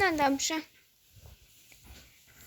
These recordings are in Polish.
No dobrze.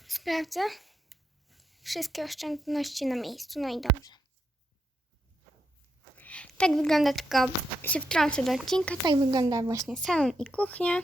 Sprawdzę. Wszystkie oszczędności na miejscu. No i dobrze. Tak wygląda, tylko się wtrącę do odcinka. Tak wygląda właśnie salon i kuchnia.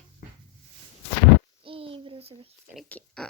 I wrócę do historyki. O,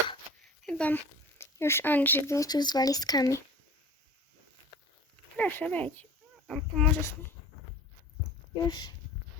o, chyba już Andrzej wrócił z walizkami. Proszę, wejdź. O, pomożesz mi? Już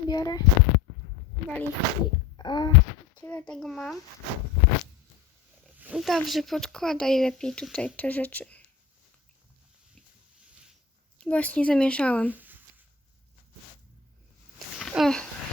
biorę walizki. O, tyle tego mam. Dobrze, podkładaj lepiej tutaj te rzeczy. Właśnie zamieszałem. O,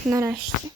nareszcie.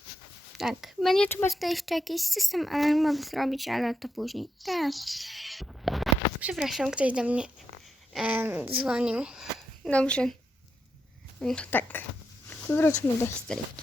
Tak, będzie trzeba tutaj jeszcze jakiś system alarmowy zrobić, ale to później. Tak. Przepraszam, ktoś do mnie em, dzwonił. Dobrze. No tak. Wróćmy do historyki.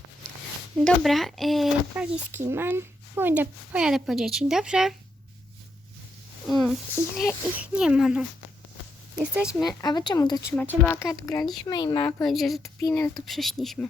Dobra, yy, walizki mam. Pójdę, pojadę po dzieci, dobrze? Mm, ile ich nie ma, no. Jesteśmy, a wy czemu to trzymacie? Bo akurat graliśmy i mama powiedziała, że to pilne, no to przeszliśmy.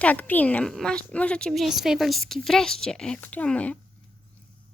Tak, pilne. Masz, możecie wziąć swoje walizki. Wreszcie. E, która moja?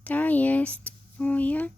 Ta jest twoja.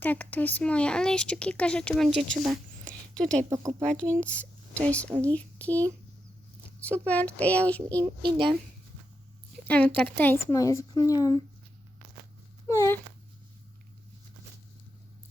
Tak, to jest moja, ale jeszcze kilka rzeczy będzie trzeba tutaj pokupować, więc to jest oliwki. Super, to ja już idę. A tak, to jest moje, zapomniałam. Moje.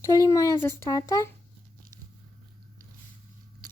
Czyli moja zostata.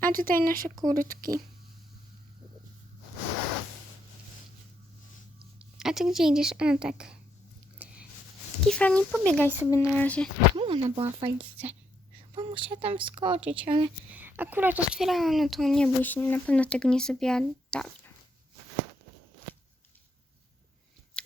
A tutaj nasze kurtki. A ty gdzie idziesz? A no tak. Tiffany, pobiegaj sobie na razie. Czemu ona była w walizce? Bo musiała tam skoczyć, ale akurat otwierałam, no to nie bój się, na pewno tego nie zrobiła dawno.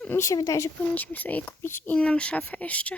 Mi się wydaje, że powinniśmy sobie kupić inną szafę jeszcze.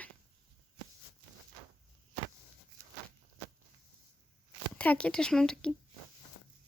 Tak, ja też mam taki.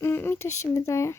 Mi też się wydaje.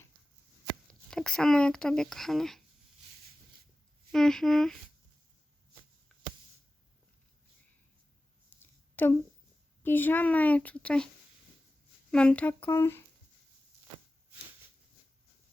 Tak samo jak tobie, kochanie. Mhm. To piżamę ja tutaj mam taką.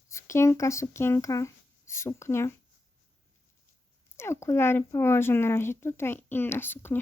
Sukienka, sukienka, suknia. Okulary położę na razie tutaj, inna suknia.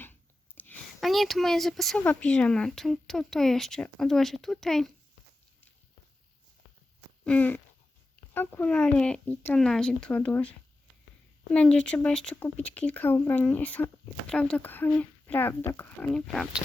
A nie, to moja zapasowa piżama. To, to, to jeszcze odłożę tutaj. Mm. Okulary i to na razie tu odłożę. Będzie trzeba jeszcze kupić kilka ubrań. Są... Prawda, kochanie? Prawda, kochanie, prawda.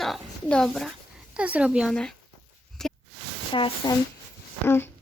No, dobra. To zrobione. Czasem. Mm.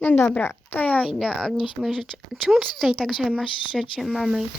No dobra, to ja idę odnieść moje rzeczy. Czemu tutaj tak, że masz rzeczy mamy i to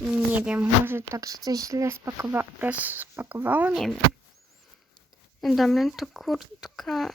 nie wiem, może tak się coś źle spakowa spakowało? Nie wiem. No dobra, to kurtka.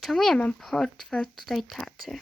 Czemu ja mam portfel tutaj taty?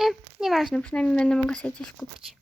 Nie, nieważne, przynajmniej będę mogła sobie coś kupić.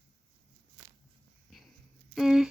Mm.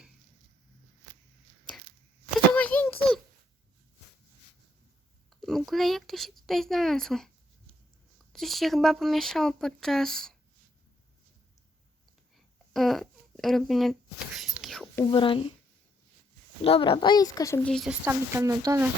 To do łazienki! W ogóle jak to się tutaj znalazło? Coś się chyba pomieszało podczas e, robienia tych wszystkich ubrań. Dobra, walizkę sobie gdzieś zostawię tam na dole.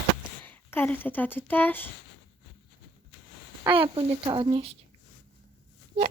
Kartę taty też. A ja pójdę to odnieść. Nie.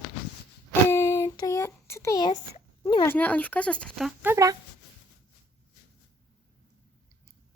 E, to ja, co to jest? Nieważne, Oliwka, zostaw to. Dobra.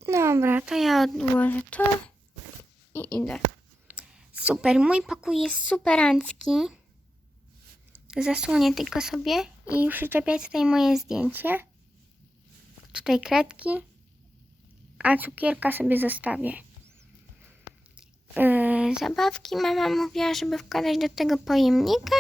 Dobra, to ja odłożę to i idę. Super, mój pokój jest superancki. Zasłonię tylko sobie i przyczepię tutaj moje zdjęcie. Tutaj kredki, a cukierka sobie zostawię. Yy, zabawki mama mówiła, żeby wkładać do tego pojemnika,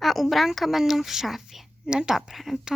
a ubranka będą w szafie. No dobra, no to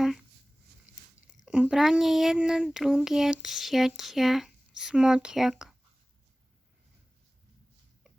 ubranie jedno, drugie, trzecie, smociek.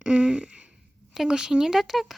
Mm, tego się nie da tak?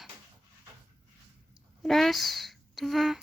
Raz, dwa.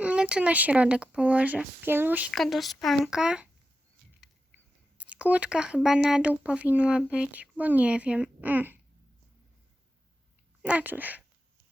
No to na środek położę. Pieluśka do spanka. Kłódka chyba na dół powinna być, bo nie wiem. Mm. No cóż.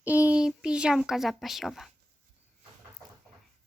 I piżamka zapasiowa.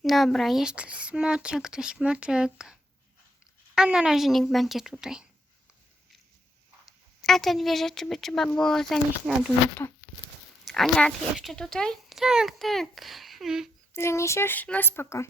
Dobra, jeszcze smoczek, to smoczek. A na razie niech będzie tutaj. A te dwie rzeczy by trzeba było zanieść na dół, no to Ania, ty jeszcze tutaj? Tak, tak. Mm, Zaniesiesz? No spoko.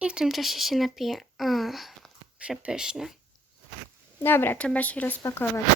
I w tym czasie się napiję. O, przepyszne. Dobra, trzeba się rozpakować.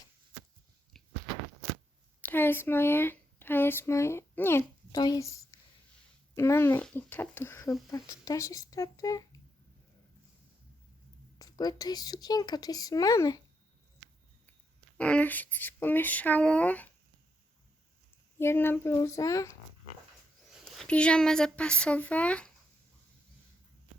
To jest moje, to jest moje. Nie, to jest mamy i tato chyba. To też jest taty? Ogóle to jest sukienka, to jest mamy. One się coś pomieszało. Jedna bluza. Piżama zapasowa.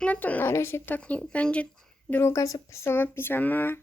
No to na razie tak niech będzie. Druga zapasowa piżama.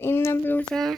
Inna bluza.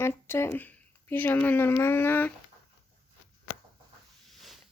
A te piżama normalna.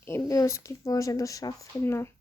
I bluzki włożę do szafy, no.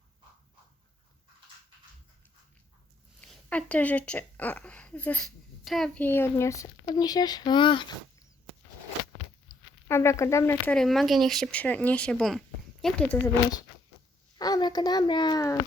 A te rzeczy, o, zostawię i odniosę. Odniesiesz? O. Abracadabra, czary, magia, niech się przeniesie, bum. Jak ty to zrobiłeś? Abracadabra.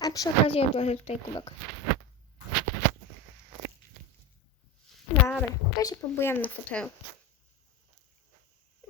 A przy okazji odłożę tutaj kubek. Dobra, to się pobujam na fotelu.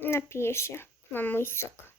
Napiję się. Mam mój sok.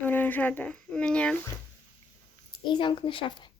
Oranżadę. Mnie. I zamknę szafę.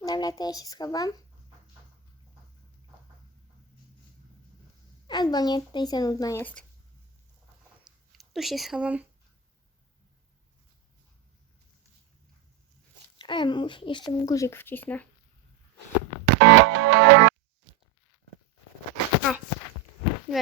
Dobra, to ja się schowam. Albo nie, tutaj za nudno jest. Tu się schowam. A ja mu- jeszcze guzik wcisnę. O,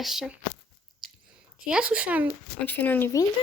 się. Czy ja słyszałam otwieranie windy?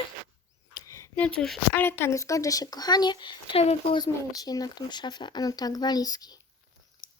No cóż, ale tak, zgodzę się, kochanie. Trzeba by było zmienić jednak tą szafę. A no tak, walizki.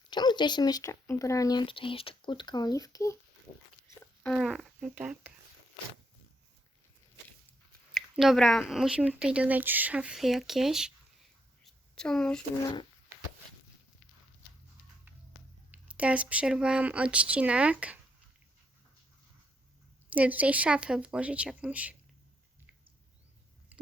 Czemu tutaj są jeszcze ubrania? Tutaj jeszcze kłódka oliwki. A, no tak. Dobra, musimy tutaj dodać szafy jakieś. Co można... Teraz przerwałam odcinek. Tutaj szafę włożyć jakąś.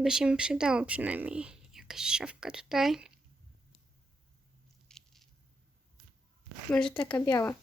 By się przydało przynajmniej jakaś szafka tutaj. Może taka biała,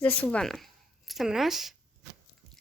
zasuwana. W sam raz.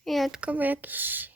I dodatkowo jakieś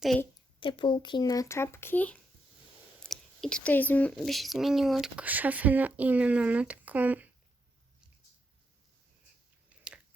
tej te półki na czapki. I tutaj by się zmieniło tylko szafę na inną, na taką.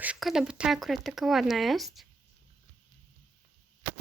Szkoda, bo ta akurat taka ładna jest.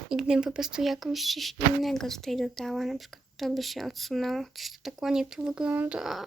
I gdybym po prostu jakąś coś innego tutaj dodała, na przykład to by się odsunęło, chociaż to tak ładnie tu wygląda.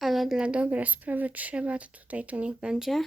Ale dla dobrej sprawy trzeba, to tutaj to niech będzie.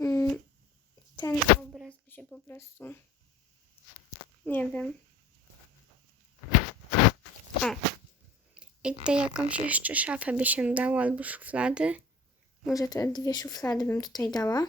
Mm, Ten obraz by się po prostu, nie wiem. O. I tutaj jakąś jeszcze szafę by się dało, albo szuflady. Może te dwie szuflady bym tutaj dała.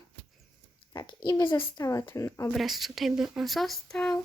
Tak, i by został ten obraz. Tutaj by on został.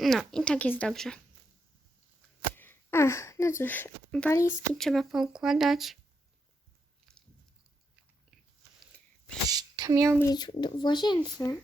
No, i tak jest dobrze. Ach, no cóż, walizki trzeba poukładać. To miało być w łazience.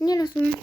Nie rozumiem.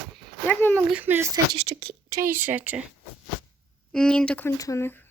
Jak my mogliśmy zostawić jeszcze część rzeczy niedokończonych?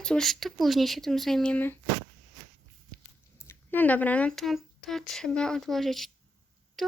No cóż, to później się tym zajmiemy. No dobra, no to, to trzeba odłożyć tu.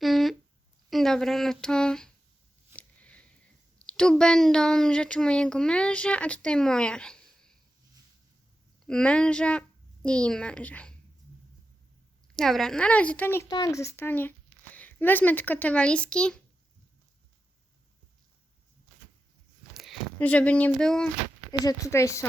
Mm, dobra, no to tu będą rzeczy mojego męża, a tutaj moje. Męża i męża. Dobra, na razie to niech tak zostanie. Wezmę tylko te walizki. Żeby nie było, że tutaj są.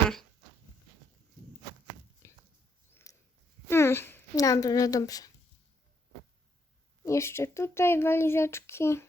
Mm, dobrze, dobrze. Jeszcze tutaj walizeczki.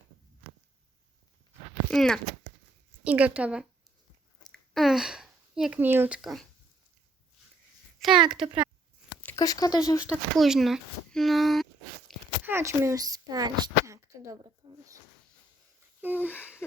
No. I gotowe. Ach, jak miłutko. Tak, to prawda. Tylko szkoda, że już tak późno. No. Chodźmy już spać. Tak, to dobry pomysł.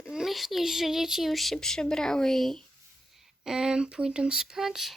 Myślisz, że dzieci już się przebrały i pójdą spać?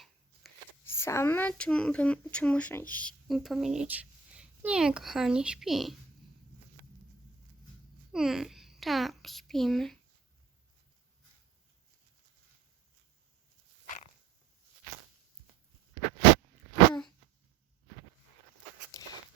Same? Czy, czy muszę im powiedzieć? Nie, kochanie, śpi. Hmm, tak, śpimy.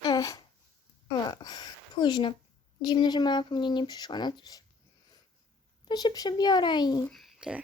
Ech, o, późno. Dziwne, że mama po mnie nie przyszła. No cóż, to się przebiorę i tyle.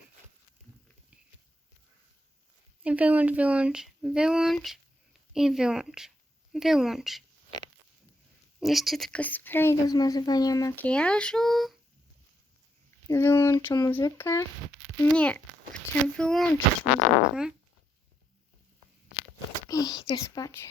Wyłącz, wyłącz, wyłącz i wyłącz. Wyłącz. Jeszcze tylko spray do zmazywania makijażu. Wyłączę muzykę. Nie, chcę wyłączyć muzykę. I chcę spać.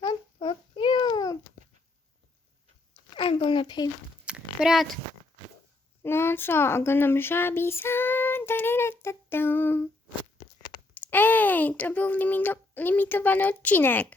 Hop, hop, jup. Albo lepiej. Brat. No co, oglądam żabi. Ej, to był limito, limitowany odcinek.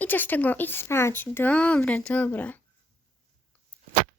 I co z tego? Idź spać. Dobra, dobra.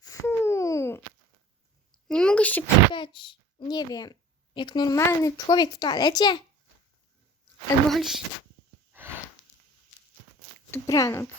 Fuu. Nie mogę się przydać, nie wiem, jak normalny człowiek w toalecie? Albo chociaż... Dobranoc.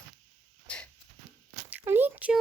Oliwciu,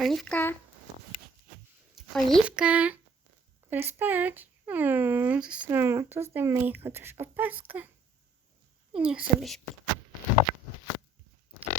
Oliwka. Oliwka. Pora spać. Hmm, samo, to zdejmę jej chociaż opaskę. I niech sobie śpi.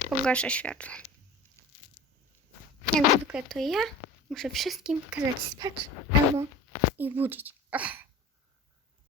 Pogasza światło. Jak zwykle to ja muszę wszystkim kazać spać albo ich budzić. Ach.